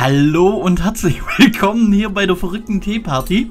Hallo und herzlich willkommen hier bei der verrückten Teeparty.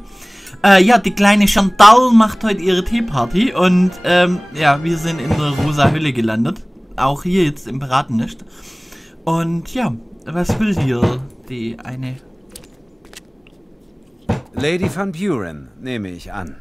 Äh, ja, die kleine Chantal macht heute ihre Teeparty und ähm, ja, wir sind in der rosa Hülle gelandet. Auch hier jetzt im Piratennest. Und ja, was will hier die eine? Lady Van Buren, nehme ich an.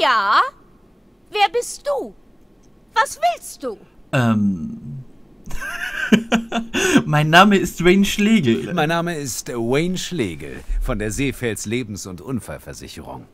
Ja? Wer bist du? Was willst du? Ähm. mein Name ist Wayne Schlegel. Mein Name ist Wayne Schlegel von der Seefels Lebens- und Unfallversicherung.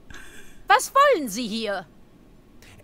Was wollen Sie hier?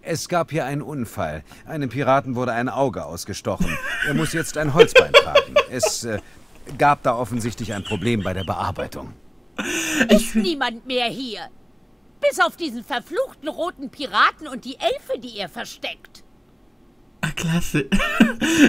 Es gab hier einen Unfall. Einem Piraten wurde ein Auge ausgestochen. Er muss jetzt ein Holzbein tragen. Es äh, gab da offensichtlich ein Problem bei der Bearbeitung. Ist niemand mehr hier. Bis auf diesen verfluchten roten Piraten und die Elfe, die er versteckt. Ah, klasse.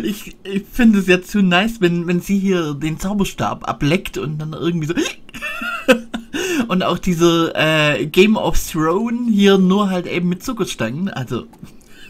Ich, ich finde es ja zu nice, wenn, wenn sie hier den Zauberstab ableckt und dann irgendwie so. Und auch diese äh, Game of Thrones hier nur halt eben mit Zuckerstangen. Also.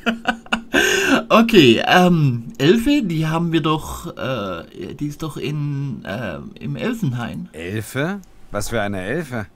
okay, ähm, Elfe, die haben wir doch, äh, die ist doch in, äh, im Elfenhain. Elfe? Was für eine Elfe?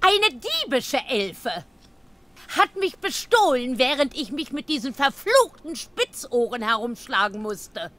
Eine diebische Elfe. Hat mich bestohlen, während ich mich mit diesen verfluchten Spitzohren herumschlagen musste.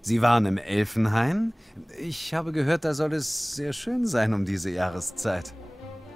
Sie waren im Elfenhain? Ich habe gehört, da soll es sehr schön sein um diese Jahreszeit.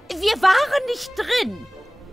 Wir waren nicht drin.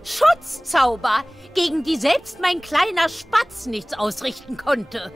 Schutzzauber, gegen die selbst mein kleiner Spatz nichts ausrichten konnte.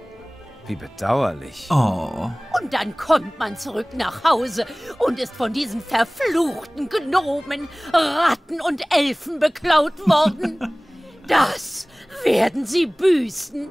Wie bedauerlich. Oh. Und dann kommt man zurück nach Hause und ist von diesen verfluchten Gnomen, Ratten und Elfen beklaut worden. Das werden sie büßen.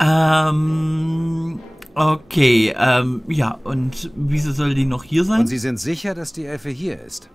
Ähm, okay, ähm, ja, und wieso soll die noch hier sein? Und Sie sind sicher, dass die Elfe hier ist?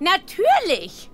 Natürlich.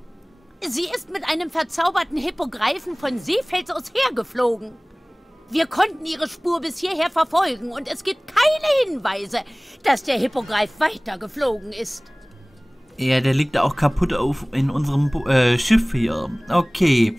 Sie ist mit einem verzauberten Hippogreifen von Seefels aus hergeflogen. Wir konnten ihre Spur bis hierher verfolgen und es gibt keine Hinweise, dass der Hippogreif weitergeflogen ist. Ja, der liegt auch kaputt auf in unserem Bo äh, Schiff hier. Okay.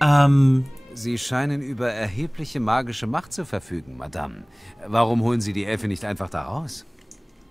Ähm, Sie scheinen über erhebliche magische Macht zu verfügen, Madame. Warum holen Sie die Elfe nicht einfach da raus?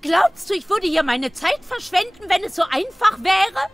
Glaubst du, ich würde hier meine Zeit verschwenden, wenn es so einfach wäre?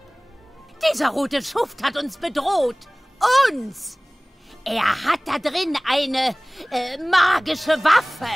Dieser rote Schuft hat uns bedroht. Uns! Er hat da drin eine äh, magische Waffe.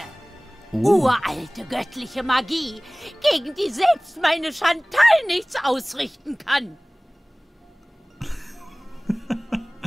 Uralte göttliche Magie, gegen die selbst meine Chantal nichts ausrichten kann.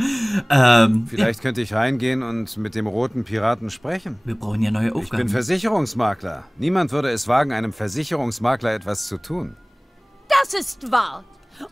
ähm, Vielleicht könnte ich reingehen und mit dem roten Piraten sprechen. wir brauchen ja neue Ich bin Aufgaben. Versicherungsmakler. Niemand würde es wagen, einem Versicherungsmakler etwas zu tun. Das ist wahr.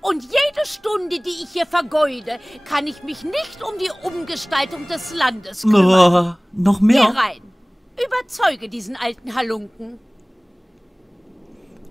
Und jede Stunde, die ich hier vergeude, kann ich mich nicht um die Umgestaltung des Landes kümmern. oh, noch Geh mehr? rein. Überzeuge diesen alten Halunken.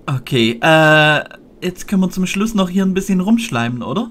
Okay, äh, jetzt können wir zum Schluss noch hier ein bisschen rumschleimen, oder?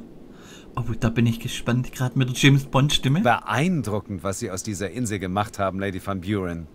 Oh, da bin ich gespannt, gerade mit der James Bond Stimme. Beeindruckend, was Sie aus dieser Insel gemacht haben, Lady Van Buren.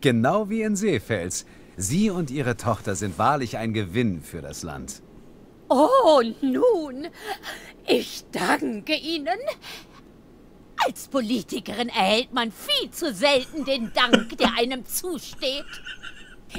Genau wie in Seefels. Sie und Ihre Tochter sind wahrlich ein Gewinn für das Land. Oh, nun, ich danke Ihnen. Als Politikerin erhält man viel zu selten den Dank, der einem zusteht.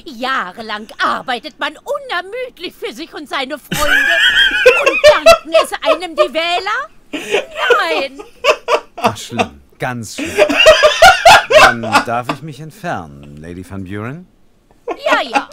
Jahrelang arbeitet man unermüdlich für sich und seine Freunde. Und danken es einem die Wähler? Nein. Ach, schlimm. Ganz schlimm. Dann darf ich mich entfernen, Lady Van Buren. Ja, ja.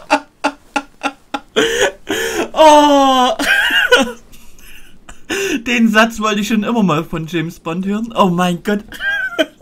Oh! Den Satz wollte ich schon immer mal von James Bond hören. Oh mein Gott.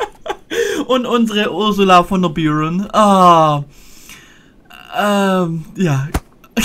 Und unsere Ursula von der Buren. Ah. Ähm, ja.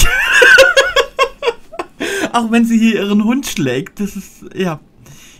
Auch wenn sie hier ihren Hund schlägt, das ist, ja,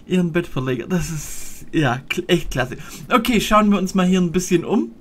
ihren Bettverleger, das ist, ja, echt klasse. Okay, schauen wir uns mal hier ein bisschen um.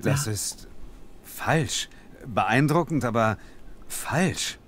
Das ist falsch. Beeindruckend, aber falsch.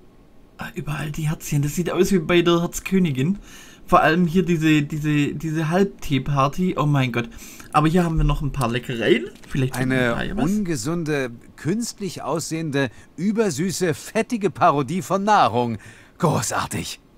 Ah, Überall die Herzchen. Das sieht aus wie bei der Herzkönigin. Vor allem hier diese, diese, diese Halbtee-Party. Oh mein Gott. Aber hier haben wir noch ein paar Leckereien. Vielleicht Eine ungesunde, künstlich aussehende, übersüße, fettige Parodie von Nahrung. Großartig.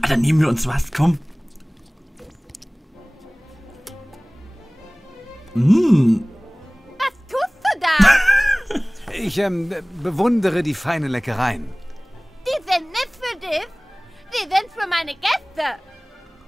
Ah, dann nehmen wir uns was. Komm. Mmh. Was tust du da? Ich ähm, bewundere die feinen Leckereien. Die sind nicht für dich. Die sind für meine Gäste.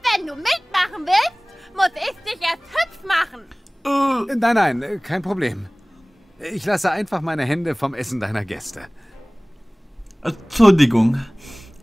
Wenn du mitmachen willst, muss ich dich erst hübsch machen. Äh, nein, nein, äh, kein Problem. Ich lasse einfach meine Hände vom Essen deiner Gäste. Entschuldigung.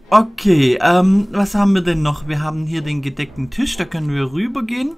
Okay, ähm, was haben wir denn noch? Wir haben hier den gedeckten Tisch, da können wir rübergehen.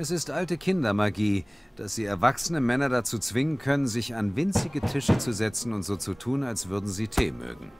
Es ist alte Kindermagie, dass sie erwachsene Männer dazu zwingen können, sich an winzige Tische zu setzen und so zu tun, als würden sie Tee mögen.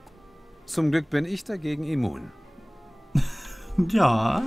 Zum Glück bin ich dagegen immun. ja.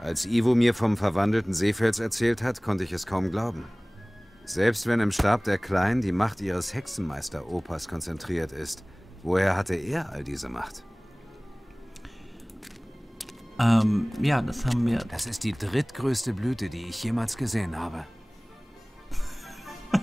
Als Ivo mir vom verwandelten Seefels erzählt hat, konnte ich es kaum glauben. Selbst wenn im Stab der Kleinen die Macht ihres Hexenmeister-Opas konzentriert ist, woher hatte er all diese Macht? Ähm, ja, das haben wir. Das ist die drittgrößte Blüte, die ich jemals gesehen habe.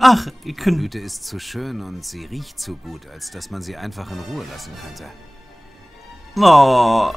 Ach, ihr könnt... Die Blüte ist zu schön und sie riecht zu gut, als dass man sie einfach in Ruhe lassen könnte. Oh.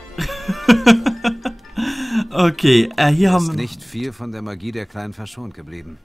okay, äh, hier haben wir... nicht viel von der Magie der Kleinen verschont geblieben.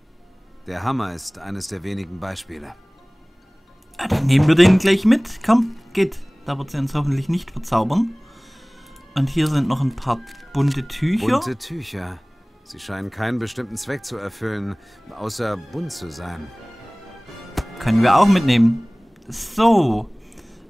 Der Hammer ist eines der wenigen Beispiele. Ah, dann nehmen wir den gleich mit. Komm, geht. Da wird sie uns hoffentlich nicht verzaubern. Und hier sind noch ein paar bunte Tücher. Bunte Tücher. Sie scheinen keinen bestimmten Zweck zu erfüllen, außer bunt zu sein. Können wir auch mitnehmen. So.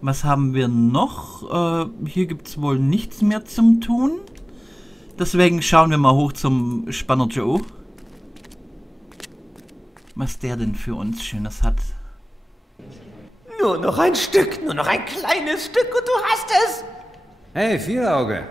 Was haben wir noch? Äh, hier gibt es wohl nichts mehr zum Tun. Deswegen schauen wir mal hoch zum Spanner Joe. Was der denn für uns Schönes hat. Nur noch ein Stück, nur noch ein kleines Stück und du hast es! Hey, Vierauge.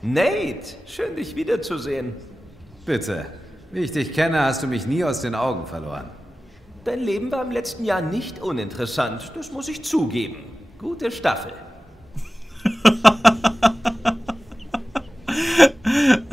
Nate, schön dich wiederzusehen. Bitte. Wie ich dich kenne, hast du mich nie aus den Augen verloren. Dein Leben war im letzten Jahr nicht uninteressant, das muss ich zugeben. Gute Staffel.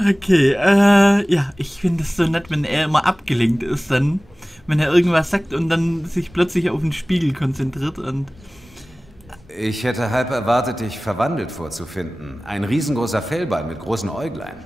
okay, äh, ja, ich finde es so nett, wenn er immer abgelenkt ist, dann, wenn er irgendwas sagt und dann sich plötzlich auf den Spiegel konzentriert und ich hätte halb erwartet, dich verwandelt vorzufinden. Ein riesengroßer Fellbein mit großen Äuglein.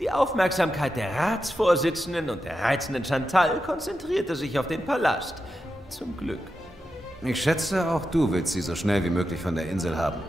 Die Aufmerksamkeit der Ratsvorsitzenden und der reizenden Chantal konzentrierte sich auf den Palast. Zum Glück. Ich schätze, auch du willst sie so schnell wie möglich von der Insel haben.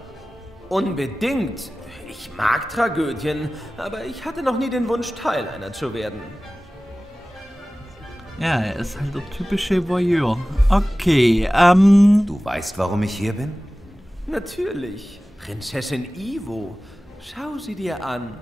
Unbedingt. Ich mag Tragödien, aber ich hatte noch nie den Wunsch, Teil einer zu werden. Ja, er ist halt der typische Voyeur. Okay, ähm... Du weißt, warum ich hier bin? Natürlich. Prinzessin Ivo. Schau sie dir an.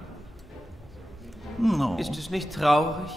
No. Ist es nicht traurig?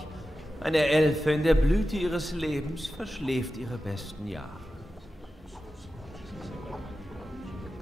Eine Elfe in der Blüte ihres Lebens verschläft ihre besten Jahre.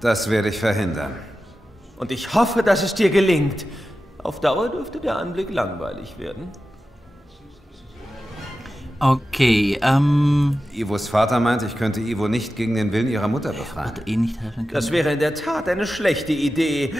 Das werde ich verhindern. Und ich hoffe, dass es dir gelingt. Auf Dauer dürfte der Anblick langweilig werden. Okay, ähm... Ivos Vater meint, ich könnte Ivo nicht gegen den Willen ihrer Mutter befreien. Wird eh nicht helfen können. Das wäre in der Tat eine schlechte Idee.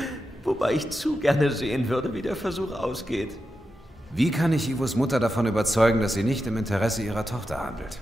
Wobei ich zu gerne sehen würde, wie der Versuch ausgeht. Wie kann ich Ivos Mutter davon überzeugen, dass sie nicht im Interesse ihrer Tochter handelt?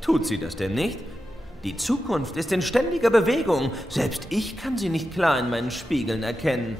Tut sie das denn nicht? Die Zukunft ist in ständiger Bewegung. Selbst ich kann sie nicht klar in meinen Spiegeln erkennen.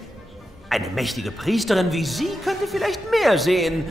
Eine mächtige Priesterin wie Sie könnte vielleicht mehr sehen.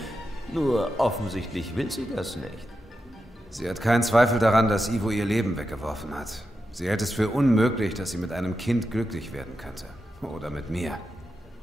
Nur offensichtlich will sie das nicht. Sie hat keinen Zweifel daran, dass Ivo ihr Leben weggeworfen hat. Sie hält es für unmöglich, dass sie mit einem Kind glücklich werden könnte. Oder mit mir.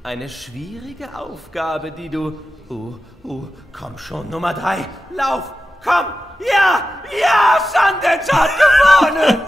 Eine schwierige Aufgabe, die du... Oh, oh, komm schon, Nummer drei. Lauf, komm! Ja, ja, Sundance hat gewonnen!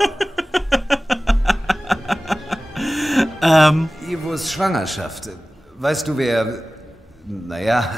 ähm... Ivos Schwangerschaft. Weißt du, wer... Naja,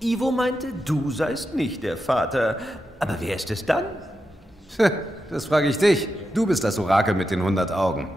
Ivo meinte, du seist nicht der Vater. Aber wer ist es dann? Das frage ich dich. Du bist das Orakel mit den 100 Augen.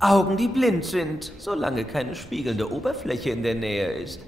Augen, die blind sind, solange keine spiegelnde Oberfläche in der Nähe ist.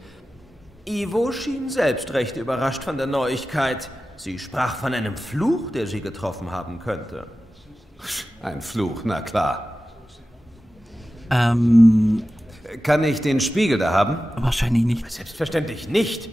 Ivo schien selbst recht überrascht von der Neuigkeit. Sie sprach von einem Fluch, der sie getroffen haben könnte. Ein Fluch, na klar. Ähm. Kann ich den Spiegel da haben? Wahrscheinlich nicht. Selbstverständlich nicht.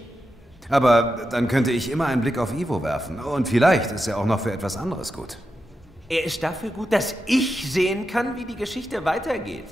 Aber dann könnte ich immer einen Blick auf Ivo werfen. Und vielleicht ist er auch noch für etwas anderes gut. Er ist dafür gut, dass ich sehen kann, wie die Geschichte weitergeht.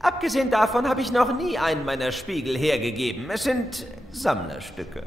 Abgesehen davon habe ich noch nie einen meiner Spiegel hergegeben. Es sind Sammlerstücke.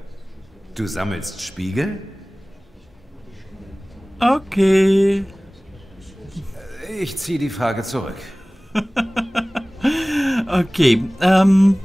Du sammelst Spiegel? Okay. Ich ziehe die Frage zurück. Okay, ähm,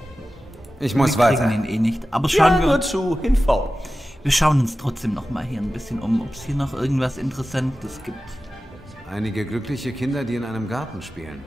Ich muss wir kriegen weiter. ihn eh nicht. Aber schauen Ja, wir nur uns, zu, hinfort. wir schauen uns trotzdem noch mal hier ein bisschen um, ob es hier noch irgendwas Interessantes gibt. Einige glückliche Kinder, die in einem Garten spielen.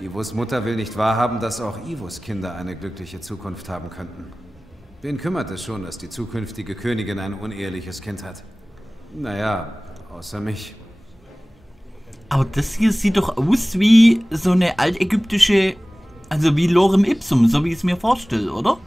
Ivos Mutter will nicht wahrhaben, dass auch Ivos Kinder eine glückliche Zukunft haben könnten. Wen kümmert es schon, dass die zukünftige Königin ein uneheliches Kind hat? Naja, außer mich. Aber das hier sieht doch aus wie so eine altägyptische, also wie Lorem Ipsum, so wie ich es mir vorstelle, oder?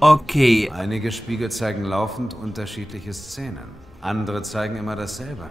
Okay, Einige Spiegel zeigen laufend unterschiedliche Szenen. Andere zeigen immer dasselbe.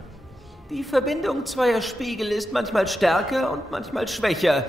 Die Verbindung zweier Spiegel ist manchmal stärker und manchmal schwächer.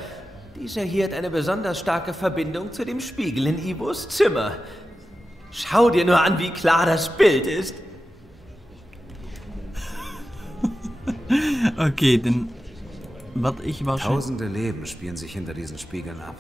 Dieser hier hat eine besonders starke Verbindung zu dem Spiegel in Ivos Zimmer. Schau dir nur an, wie klar das Bild ist. okay, dann werde ich wahrscheinlich... Tausende Leben spielen sich hinter diesen Spiegeln ab.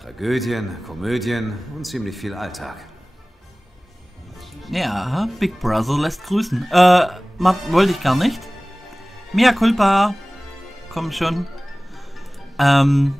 Tragödien, Komödien und ziemlich viel Alltag. Ja, Big Brother lässt grüßen. Äh, wollte ich gar nicht. Mea culpa. Komm schon. Ähm,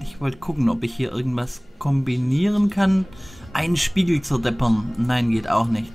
ich wollte gucken, ob ich hier irgendwas kombinieren kann. Einen Spiegel zerdeppern. Nein, geht auch nicht.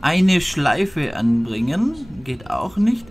Eine Schleife anbringen. Geht auch nicht.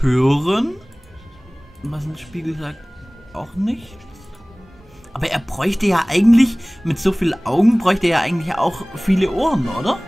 Hören. Was ein Spiegel sagt. Auch nicht. Aber er bräuchte ja eigentlich, mit so vielen Augen, bräuchte er ja eigentlich auch viele Ohren, oder?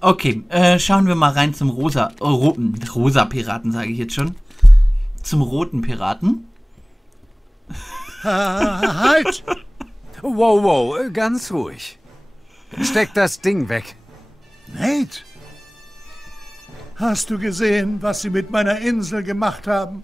Okay, äh, schauen wir mal rein zum rosa, äh, ro rosa Piraten, sage ich jetzt schon. Zum roten Piraten. Halt! Wow, wow, ganz ruhig. Steck das Ding weg. Nate! Hast du gesehen, was sie mit meiner Insel gemacht haben?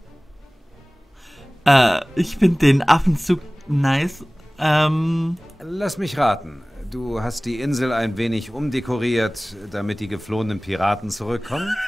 Äh, ich finde den Affenzug nice. Ähm, Lass mich raten. Du hast die Insel ein wenig umdekoriert, damit die geflohenen Piraten zurückkommen?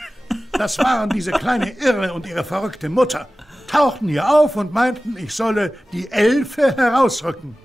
Das waren diese kleine Irre und ihre verrückte Mutter. Tauchten hier auf und meinten, ich solle die Elfe herausrücken.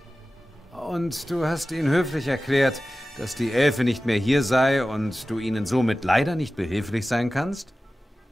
Und du hast ihnen höflich erklärt, dass die Elfe nicht mehr hier sei und du ihnen somit leider nicht behilflich sein kannst?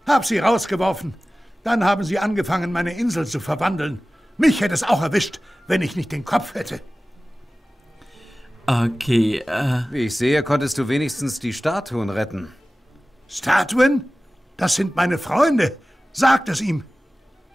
Hab sie rausgeworfen. Dann haben sie angefangen, meine Insel zu verwandeln. Mich hätte es auch erwischt, wenn ich nicht den Kopf hätte. okay, äh, Wie ich sehe, konntest du wenigstens die Statuen retten. Statuen? Das sind meine Freunde. Sagt es ihm.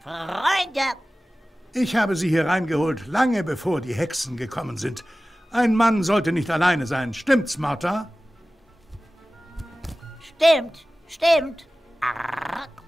Freunde, Ich habe sie hier reingeholt, lange bevor die Hexen gekommen sind. Ein Mann sollte nicht alleine sein. Stimmt's, Martha? stimmt, stimmt. Arrgh.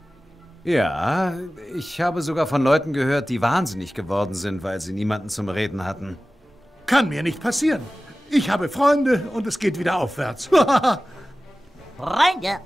Ja, ich habe sogar von Leuten gehört, die wahnsinnig geworden sind, weil sie niemanden zum Reden hatten. Kann mir nicht passieren. Ich habe Freunde und es geht wieder aufwärts. Freunde,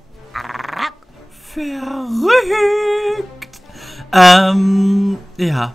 verrückt. Ähm, ja.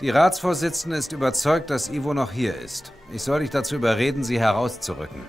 Die Ratsvorsitzende ist überzeugt, dass Ivo noch hier ist. Ich soll dich dazu überreden, sie herauszurücken.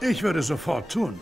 ich würde sofort tun.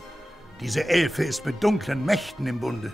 Diese Elfe ist mit dunklen Mächten im Bunde.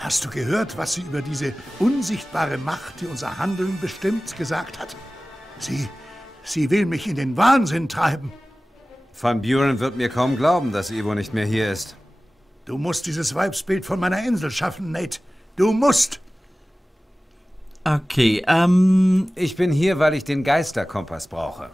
Hast du gehört, was sie über diese unsichtbare Macht, die unser Handeln bestimmt, gesagt hat? Sie, sie will mich in den Wahnsinn treiben. Van Buren wird mir kaum glauben, dass Ivo nicht mehr hier ist. Du musst dieses Weibsbild von meiner Insel schaffen, Nate. Du musst. Okay, ähm, Ich bin hier, weil ich den Geisterkompass brauche.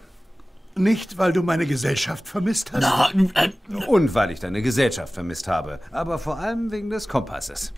Nicht, weil du meine Gesellschaft vermisst hast. ah, äh, Und weil ich deine Gesellschaft vermisst habe. Aber vor allem wegen des Kompasses.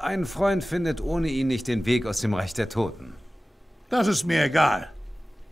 Ein Freund findet ohne ihn nicht den Weg aus dem Reich der Toten. Das ist mir egal.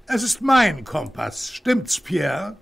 Es ist mein Kompass. Stimmt's, Pierre?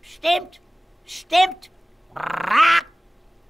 Stimmt, stimmt.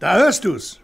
Da hörst du's.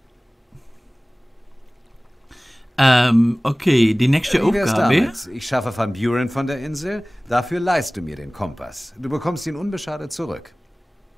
ähm, okay, die nächste Wie wär's Aufgabe. damit? Ich schaffe Van Buren von der Insel, dafür leihst du mir den Kompass. Du bekommst ihn unbeschadet zurück.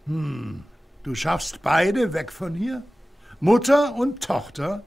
Du schaffst beide weg von hier? Mutter und Tochter?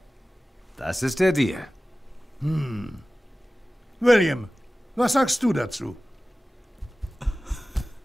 Das ist der Deal. William, was sagst du dazu?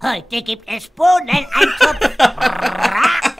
Heute gibt es Bohneneintopf.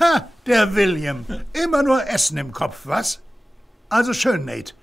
Ha, der William. Immer nur Essen im Kopf, was? Also schön, Nate.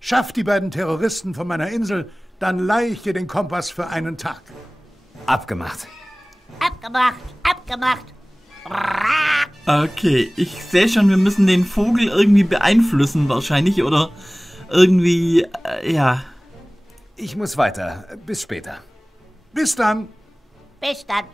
Schaff die beiden Terroristen von meiner Insel, dann leih ich dir den Kompass für einen Tag. Abgemacht. abgemacht, abgemacht. Okay, ich sehe schon, wir müssen den Vogel irgendwie beeinflussen wahrscheinlich oder irgendwie, äh, ja. Ich muss weiter. Bis später. Bis dann. Bis dann.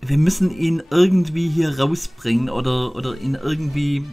Wir müssen ihn irgendwie hier rausbringen oder, oder ihn irgendwie...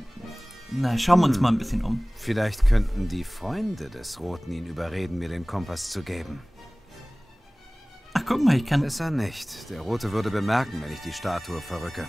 Na, schauen wir uns mal ein bisschen um. Vielleicht könnten die Freunde des Roten ihn überreden, mir den Kompass zu geben. Ach, guck mal, ich kann... Besser nicht. Der Rote würde bemerken, wenn ich die Statue verrücke.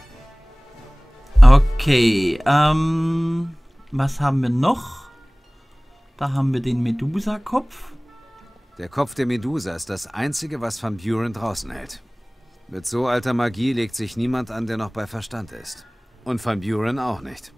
Okay, ähm... Was haben wir noch? Da haben wir den Medusa-Kopf. Der Kopf der Medusa ist das Einzige, was Van Buren draußen hält. Mit so alter Magie legt sich niemand an, der noch bei Verstand ist. Und Van Buren auch nicht.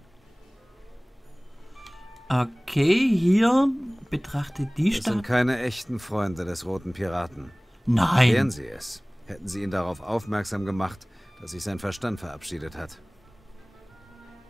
Okay, hier betrachtet die Das sind Stadt. keine echten Freunde des Roten Piraten. Nein. Wären sie es, hätten sie ihn darauf aufmerksam gemacht, dass sich sein Verstand verabschiedet hat.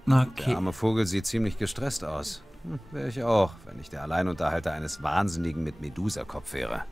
Der Okay. arme Vogel sieht ziemlich gestresst aus. Hm, Wäre ich auch, wenn ich der Alleinunterhalter eines Wahnsinnigen mit Medusa-Kopf wäre.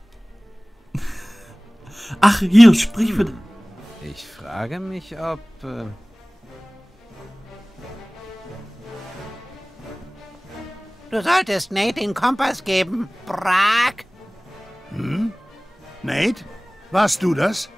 Ach, hier, sprich für... Ich frage mich, ob... Äh, Du solltest Nate den Kompass geben. Brack. Nate, warst du das?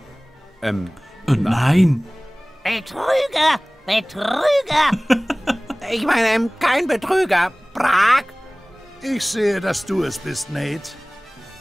ähm, Äh, nein. Betrüger! Betrüger! Ich meine, ähm, kein Betrüger. Brack. Ich sehe, dass du es bist, Nate.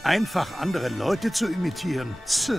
Einfach andere Leute zu imitieren. Tch.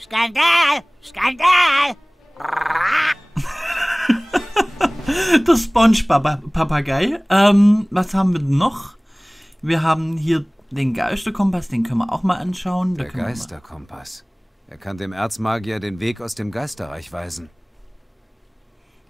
Skandal! Skandal! Der Sponge-Papagei. Ähm, was haben wir noch? Wir haben hier den Geisterkompass, den können wir auch mal anschauen. Der Geisterkompass. Er kann dem Erzmagier den Weg aus dem Geisterreich weisen.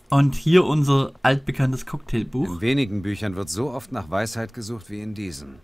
Und hier unser altbekanntes Cocktailbuch. In wenigen Büchern wird so oft nach Weisheit gesucht wie in diesen.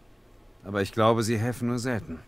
Aber ich glaube, sie helfen nur selten.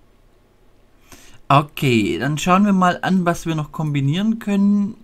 Okay, dann schauen wir mal an, was wir noch kombinieren können.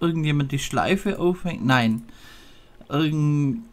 Irgendjemand die Schleife aufhängt? Nein. Irgend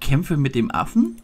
Kämpfe mit dem Affen?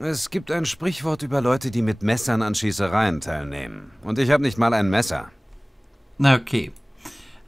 Es gibt ein Sprichwort über Leute, die mit Messern an Schießereien teilnehmen. Und ich habe nicht mal ein Messer. Na okay.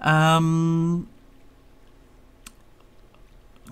Ähm,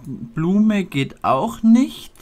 Blume geht auch nicht.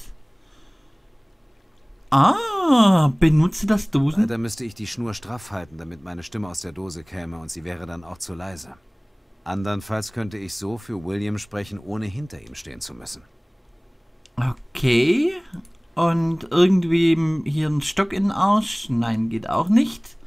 Ah, benutze das Dosen. Leider müsste ich die Schnur straff halten, damit meine Stimme aus der Dose käme und sie wäre dann auch zu leise. Andernfalls könnte ich so für William sprechen, ohne hinter ihm stehen zu müssen. Okay. Und irgendwie hier ein Stock in den Arsch? Nein, geht auch nicht.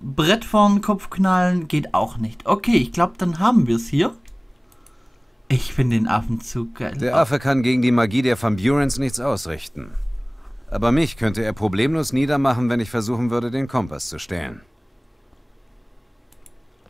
Brett vorn Kopf knallen? Geht auch nicht. Okay, ich glaube, dann haben wir es hier. Ich finde den Affen zu geil. Der Affe kann gegen die Magie der Van Burens nichts ausrichten. Aber mich könnte er problemlos niedermachen, wenn ich versuchen würde, den Kompass zu stehlen.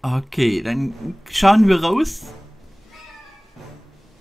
Okay, dann schauen wir raus,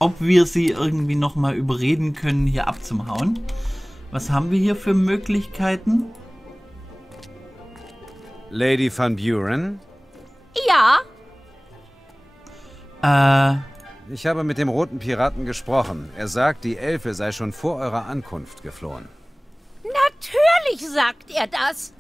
ob wir sie irgendwie nochmal überreden können, hier abzuhauen. Was haben wir hier für Möglichkeiten? Lady Van Buren, Ja, Äh, ich habe mit dem roten Piraten gesprochen. Er sagt, die Elfe sei schon vor eurer Ankunft geflohen. natürlich sagt er das.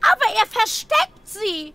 Aber er versteckt sie.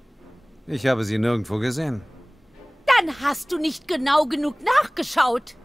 Ich habe sie nirgendwo gesehen. Dann hast du nicht genau genug nachgeschaut.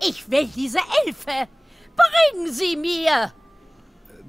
Ich will diese Elfe. Bringen sie mir.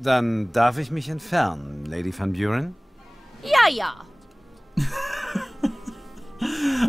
Dann darf ich mich entfernen, Lady Van Buren? Ja, ja.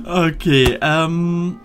okay, ähm,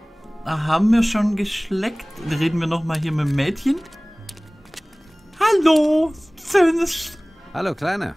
haben wir schon geschleckt? Reden wir nochmal hier mit dem Mädchen? Hallo, schönes... Hallo, Kleine.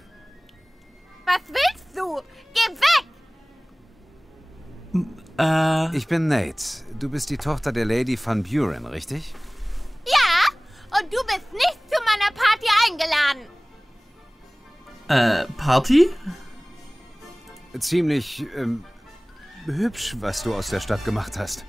Was willst du? Geh weg! Äh, Ich bin Nate. Du bist die Tochter der Lady Van Buren, richtig? Ja, und du bist nicht zu meiner Party eingeladen. äh, Party? Ziemlich, ähm, hübsch, was du aus der Stadt gemacht hast.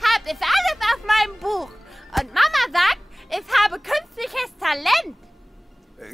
Hab es alles auf meinem Buch. Und Mama sagt, ich habe künstliches Talent.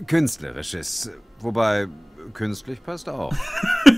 Künstlerisches. Wobei, künstlich passt auch.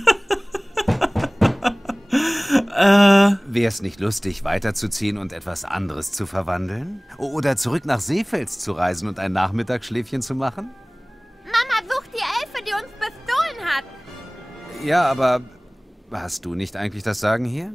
Äh, Wär's nicht lustig, weiterzuziehen und etwas anderes zu verwandeln? Oder zurück nach Seefels zu reisen und ein Nachmittagsschläfchen zu machen? Mama sucht die Elfe, die uns bestohlen hat. Ja, aber Hast du nicht eigentlich das Sagen hier?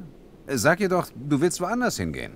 Sag ihr doch, du willst woanders hingehen.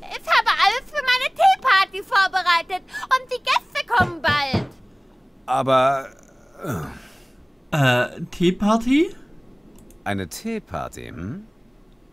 Ich habe alles für meine Teeparty vorbereitet und die Gäste kommen bald. Aber Äh, Teeparty? eine Teeparty, hm?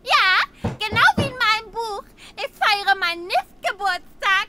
Ja, genau wie in meinem Buch. Ich feiere meinen Niftgeburtstag.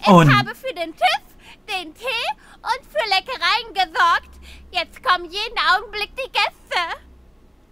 Ich Und- habe für den TÜV, den Tee und für Leckereien gesorgt. Jetzt kommen jeden Augenblick die Gäste.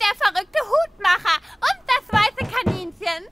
Der verrückte Hutmacher und das weiße Kaninchen.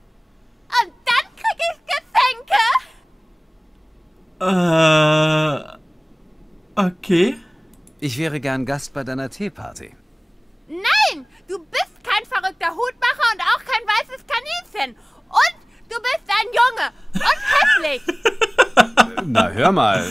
Und dann krieg ich Geschenke. Äh, okay. Ich wäre gern Gast bei deiner Teeparty. Nein, du bist kein verrückter Hutmacher und auch kein weißes Kaninchen. Und du bist ein Hässlich. Na, hör mal.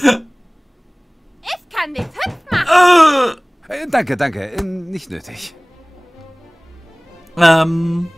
Ich kann dich hübsch machen. Äh, danke, danke. Äh, nicht nötig. Ähm,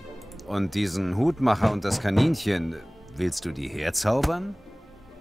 Und diesen Hutmacher und das Kaninchen, willst du die herzaubern?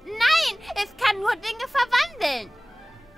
Nein, es kann nur Dinge verwandeln.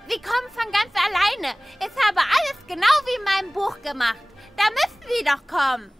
Sie kommen von ganz alleine. Ich habe alles genau wie in meinem Buch gemacht. Da müssen sie doch kommen.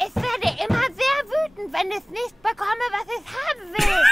Ich werde immer sehr wütend, wenn ich nicht bekomme, was ich haben will.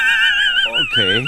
Okay.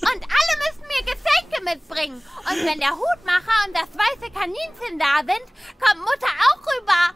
Und alle müssen mir Geschenke mitbringen. Und wenn der Hutmacher und das weiße Kaninchen da sind, kommt Mutter auch rüber.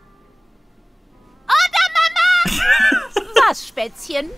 Oder Mama? Was, Spätzchen?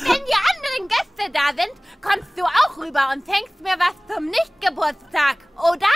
Wenn die anderen Gäste da sind, kommst du auch rüber und schenkst mir was zum Nichtgeburtstag, oder?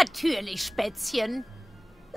Natürlich, Spätzchen.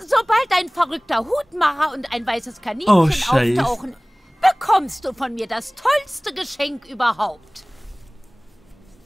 Sobald ein verrückter Hutmacher und ein weißes Kaninchen Oh, auftauchen, bekommst du von mir das tollste Geschenk überhaupt.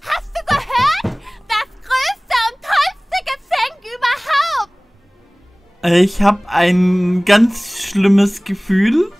Hast du gehört? Das größte und tollste Geschenk überhaupt. ich habe ein ganz schlimmes Gefühl.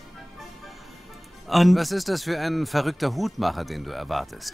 Und Was ist das für ein verrückter Hutmacher, den du erwartest?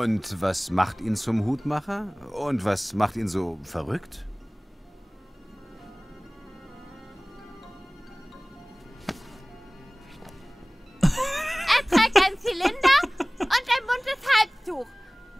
Und was macht ihn zum Hutmacher? Und was macht ihn so verrückt? Er trägt einen Zylinder und ein buntes Halstuch.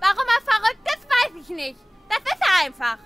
Warum er verrückt ist, weiß ich nicht. Das ist er einfach.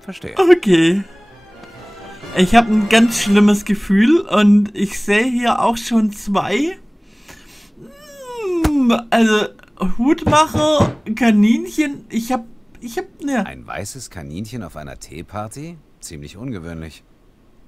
Verstehe. okay. Ich habe ein ganz schlimmes Gefühl und ich sehe hier auch schon zwei. Hm, Also Hutmacher, Kaninchen. Ich habe, ich habe ne. Ein weißes Kaninchen auf einer Teeparty? Ziemlich ungewöhnlich.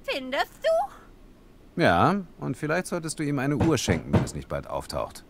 Findest du? Ja, und vielleicht solltest du ihm eine Uhr schenken, wenn es nicht bald auftaucht.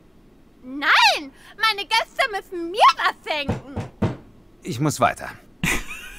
Nein, meine Gäste müssen mir was schenken. Ich muss weiter.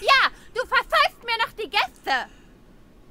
Ja, du verzeihst mir noch die Gäste.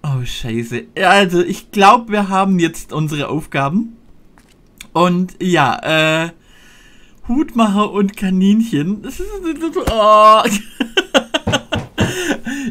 Oh Scheiße. Also ich glaube, wir haben jetzt unsere Aufgaben. Und ja, äh, Hutmacher und Kaninchen. Oh.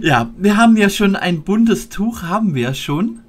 ja, wir haben ja schon ein buntes Tuch, haben wir ja schon.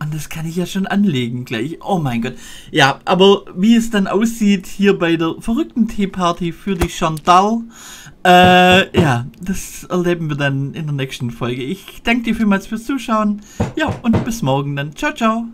Und das kann ich ja schon anlegen gleich. Oh mein Gott. Ja, aber wie es dann aussieht hier bei der verrückten Teeparty für die Chantal, äh, ja, das erleben wir dann in der nächsten Folge. Ich danke dir vielmals fürs Zuschauen. Ja, und bis morgen dann. Ciao, ciao.